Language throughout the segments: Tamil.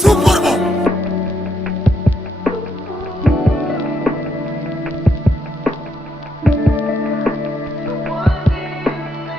சூப்பர்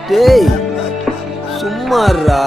டேய் சும்மாறா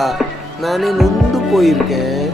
நானே நொந்து போயிருக்கேன்.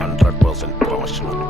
ஹண்ட்ரட் பர்சன்ட் ப்ரொஃபஷனல்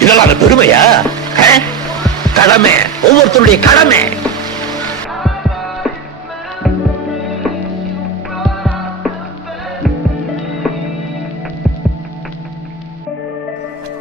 இதெல்லாம் அது பெருமையா? கடமை. ஒவ்வொருத்தருடைய கடமை.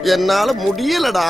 என்னால முடியலடா.